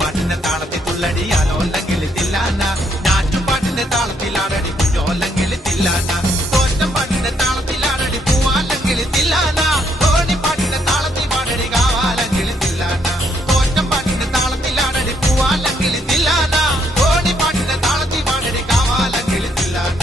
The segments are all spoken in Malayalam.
പാട്ടിന്റെ താളത്തിൽ പുള്ളടി ആലോല്ലെങ്കിൽ തില്ലാന ഞാറ്റുപാട്ടിന്റെ താളത്തിൽ ആടടി കുഴോല്ലെങ്കിൽ തില്ലാന തോറ്റപ്പാട്ടിന്റെ താളത്തിൽ ആടടി പൂവാല്ലെങ്കിൽ തില്ലാന തോണിപ്പാട്ടിന്റെ താളത്തിൽ പാടടി കാവാലെങ്കിൽ തില്ലാന തോറ്റപ്പാട്ടിന്റെ താളത്തിൽ ആടടി പൂവാല്ലെങ്കിൽ തില്ലാന തോണിപ്പാട്ടിന്റെ താളത്തിൽ പാടടി കാവാലെങ്കിൽ തില്ലാന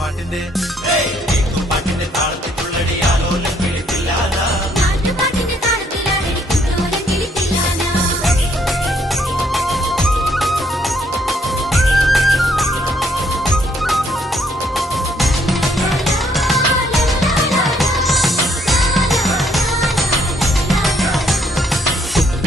പാട്ടിന്റെ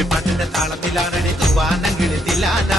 പാട്ടിന്റെ താളത്തിലാണടി തുവാനെങ്കിളി തില്ലാന